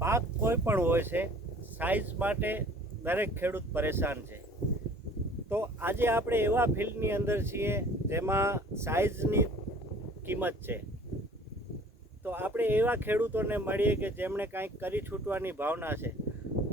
પાક કોઈ પણ હોય છે સાઈઝ માટે દરેક ખેડૂત પરેશાન છે. તો આજે આપણે એવા ફિલ્ડની અંદર છીએ જેમાં સાઈઝની કિંમત છે. તો આપણે એવા ખેડૂતોને મળીએ કે જેમણે કાંઈક કરી છૂટવાની ભાવના છે.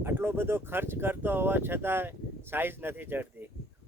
આટલો બધો ખર્ચ કરતો હોવા છતાં સાઈઝ નથી ચડતી.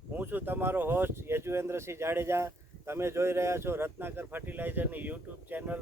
હું છું તમારો હોસ્ટ યજુવેન્દ્રસિંહ જાડેજા. તમે જોઈ રહ્યા છો રત્નાકર ફર્ટિલાઇઝરની યુટ્યુબ ચેનલ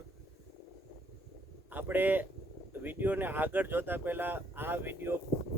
આપણે વિડીયોને આગળ જોતા પહેલાં આ વીડિયો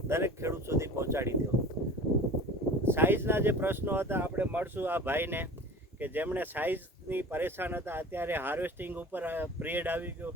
દરેક ખેડૂત સુધી પહોંચાડી દો. સાઈઝના જે પ્રશ્નો હતા, આપણે મળશું આ ભાઈને કે જેમણે સાઇઝની પરેશાન હતા, અત્યારે હાર્વેસ્ટિંગ ઉપર પિરિયડ આવી ગયો.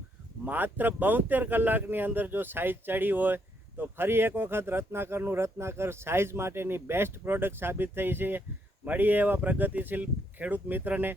માત્ર બોતેર કલાકની અંદર જો સાઈઝ ચડી હોય, તો ફરી એક વખત રત્નાકરનું રત્નાકર સાઇઝ માટેની બેસ્ટ પ્રોડક્ટ સાબિત થઈ છે. મળીએ એવા પ્રગતિશીલ ખેડૂત મિત્રને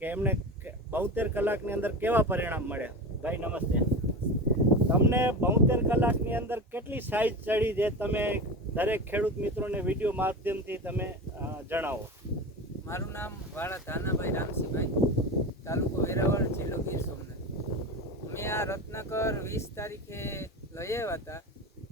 કે એમને બોતેર કલાકની અંદર કેવા પરિણામ મળ્યા ભાઈ, નમસ્તે. તમને બોતેર કલાકની અંદર કેટલી સાઈઝ ચડી જે તમે દરેક ખેડૂત મિત્રોને વીડિયો માધ્યમથી તમે જણાવો. મારું નામ વાળા ધાનાભાઈ રામસિંહભાઈ, તાલુકો વેરાવળ જિલ્લો ગીર સોમનાથ. મેં આ રત્નાકર વીસ તારીખે લઈ આવ્યા હતા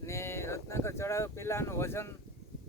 ને રત્નાકર ચડાવ્યો પહેલાંનું વજન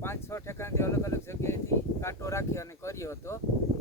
પાંચ છ ઠેકાણથી અલગ અલગ જગ્યાએથી કાંટો રાખી અને કર્યો હતો.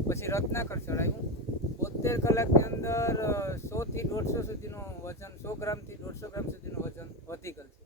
પછી રત્નાકર ચડાવ્યું. બોતેર કલાકની અંદર સોથી દોઢસો સુધીનું વજન, સો ગ્રામથી દોઢસો ગ્રામ સુધીનું વજન વધી ગયું છે.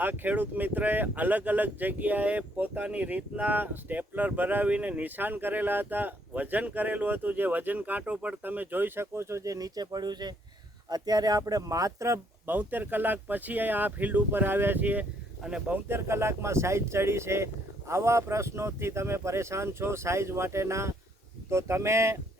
આ ખેડૂત મિત્રએ અલગ અલગ જગ્યાએ પોતાની રીતના સ્ટેપલર ભરાવીને નિશાન કરેલા હતા. વજન કરેલું હતું, જે વજન કાંટો પણ તમે જોઈ શકો છો જે નીચે પડ્યું છે. અત્યારે આપણે માત્ર બોતેર કલાક પછી આ ફિલ્ડ ઉપર આવ્યા છીએ અને બોતેર કલાકમાં સાઈઝ ચડી છે. આવા પ્રશ્નોથી તમે પરેશાન છો સાઈઝ માટેના. તો તમે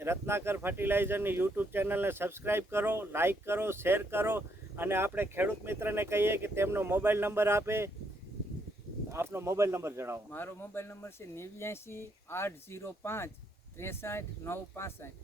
રત્નાકર ફર્ટિલાઇઝરની યુટ્યુબ ચેનલને સબસ્ક્રાઈબ કરો લાઇક કરો શેર કરો અને આપણે ખેડૂત મિત્રને કહીએ કે તેમનો મોબાઈલ નંબર આપે. આપનો મોબાઈલ નંબર જણાવો. મારો મોબાઈલ નંબર છે નેવ્યાસી આઠ ઝીરો પાંચ ત્રેસઠ નવ પાસઠ.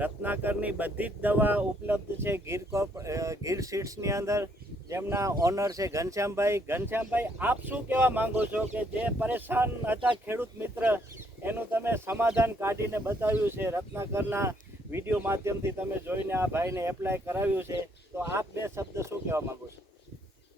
રત્નાકરની બધી જ દવા ઉપલબ્ધ છે ગીર કોપ ગીર સીડ્સની અંદર. જેમના ઓનર છે ઘનશ્યામભાઈ. ઘનશ્યામભાઈ આપ શું કહેવા માંગો છો કે જે પરેશાન હતા ખેડૂત મિત્ર એનું તમે સમાધાન કાઢીને બતાવ્યું છે. રત્નાકરના વીડિયો માધ્યમથી તમે જોઈને આ ભાઈને એપ્લાય કરાવ્યું છે. તો આપ બે શબ્દ શું કહેવા માંગો છો?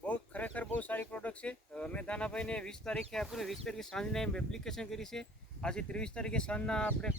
બહુ ખરેખર બહુ સારી પ્રોડક્ટ છે. મેં દાનાભાઈને વીસ તારીખે આપ્યું વીસ તારીખે સાંજના એમ એપ્લિકેશન કરી છે. આજે ત્રેવીસ તારીખે સાંજના આપણે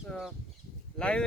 લાઈવ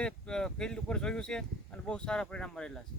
ફિલ્ડ ઉપર જોયું છે અને બહુ સારા પરિણામ મળેલા છે.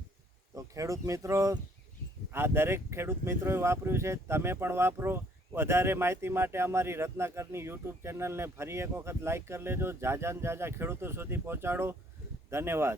તો ખેડૂત મિત્રો આ દરેક ખેડૂત મિત્રોએ વાપર્યું છે. તમે પણ વાપરો. વધારે માહિતી માટે અમારી રત્નાકરની યુટ્યુબ ચેનલને ફરી એક વખત લાઈક કરી લેજો. જાજાને જાજા ખેડૂતો સુધી પહોંચાડો. ધન્યવાદ.